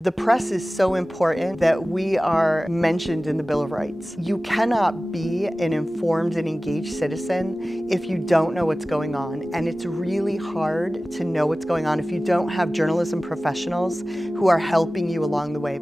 The press is so important that we are mentioned in the Bill of Rights. You cannot be an informed and engaged citizen if you don't know what's going on. And it's really hard to know what's going on if you don't have journalism professionals who are helping you along the way.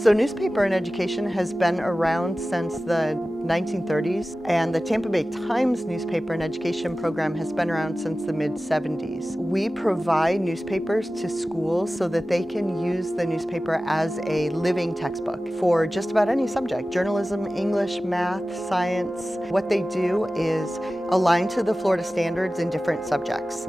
So newspaper in education has been around since the 1930s, and the Tampa Bay Times newspaper in education program has been around since the mid-70s. We provide newspapers to schools so that they can use the newspaper as a living textbook for just about any subject, journalism, English, math, science. What they do is align to the Florida standards in different subjects.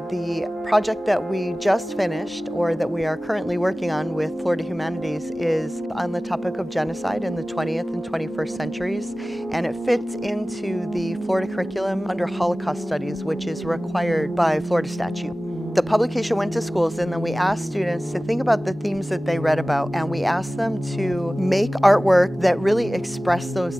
The project that we just finished, or that we are currently working on with Florida Humanities, is on the topic of genocide in the 20th and 21st centuries. And and it fits into the Florida curriculum under Holocaust Studies, which is required by Florida statute. The publication went to schools and then we asked students to think about the themes that they read about and we asked them to make artwork that really expressed those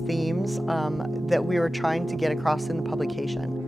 themes um, that we were trying to get across in the publication.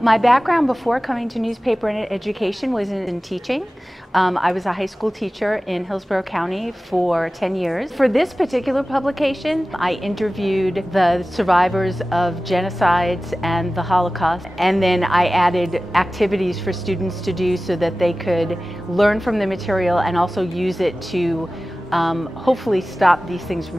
My background before coming to newspaper in education was in, in teaching. Um, I was a high school teacher in Hillsborough County for 10 years. For this particular publication, I interviewed the survivors of genocides and the Holocaust, and then I added activities for students to do so that they could learn from the material and also use it to um, hopefully stop these things from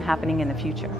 happening in the future.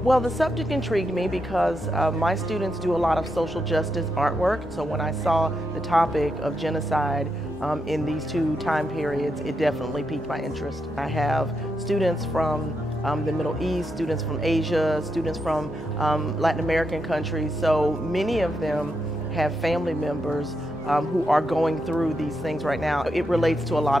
Well, the subject intrigued me because uh, my students do a lot of social justice artwork. So when I saw the topic of genocide um, in these two time periods, it definitely piqued my interest. I have students from um, the Middle East, students from Asia, students from um, Latin American countries. So many of them have family members um, who are going through these things right now. It relates to a lot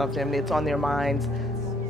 of them. It's on their minds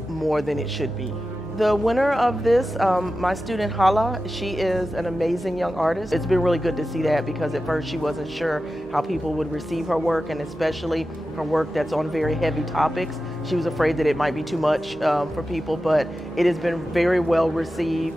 more than it should be. The winner of this, um, my student Hala, she is an amazing young artist. It's been really good to see that because at first she wasn't sure how people would receive her work and especially her work that's on very heavy topics. She was afraid that it might be too much um, for people, but it has been very well received.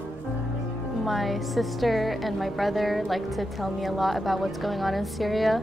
My sister and my brother like to tell me a lot about what's going on in Syria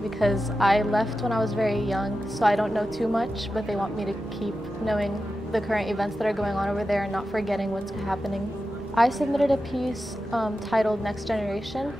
because I left when I was very young, so I don't know too much, but they want me to keep knowing the current events that are going on over there and not forgetting what's happening. I submitted a piece um, titled Next Generation,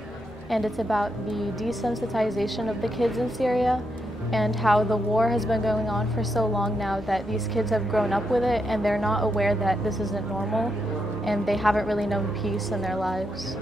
and it's about the desensitization of the kids in Syria and how the war has been going on for so long now that these kids have grown up with it and they're not aware that this isn't normal and they haven't really known peace in their lives.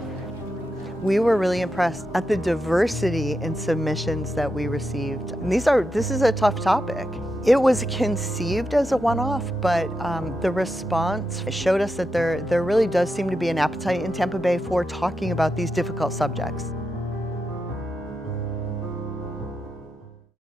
We were really impressed at the diversity in submissions that we received. And these are, this is a tough topic. It was conceived as a one-off, but um, the response showed us that there, there really does seem to be an appetite in Tampa Bay for talking about these difficult subjects.